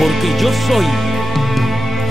porque yo soy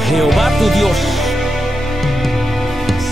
Jehová tu Dios.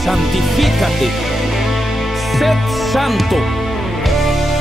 Santifícate, sed santo,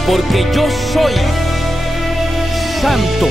porque yo soy santo.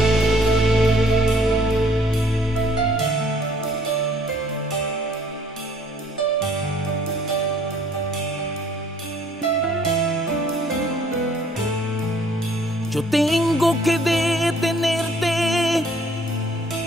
Yo tengo que detenerte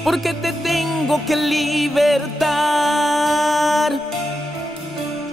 porque te tengo que libertar.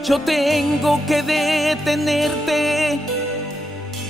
Yo tengo que detenerte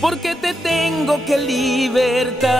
porque te tengo que libertar.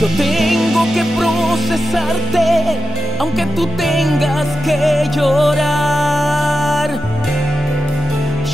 Yo tengo que procesarte aunque tú tengas que llorar.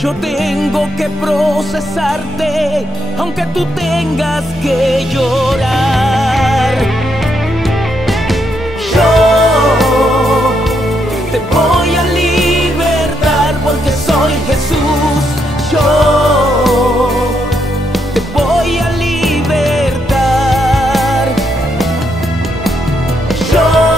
Yo tengo que procesarte, aunque tú tengas que llorar.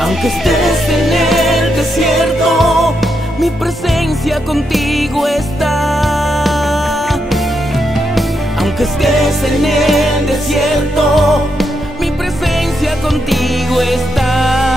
Aunque estés en el desierto, mi presencia contigo está. Aunque estés en el desierto, mi presencia contigo está.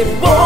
Te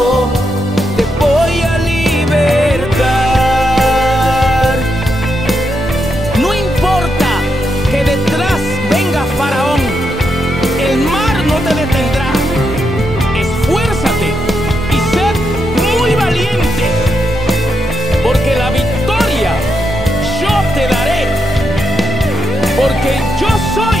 que yo soy,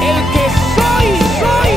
el que soy, soy.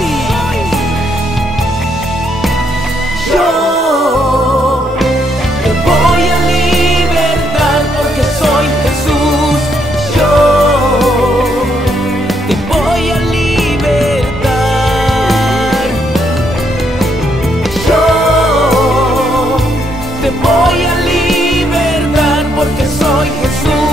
Yo.